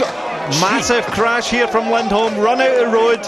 Massive crash here from Lindholm, run out of road,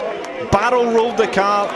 barrel rolled the car,